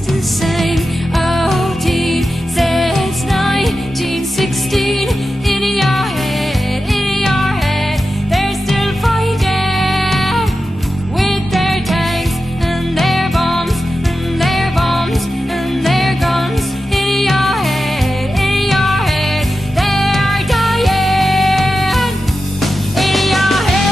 to say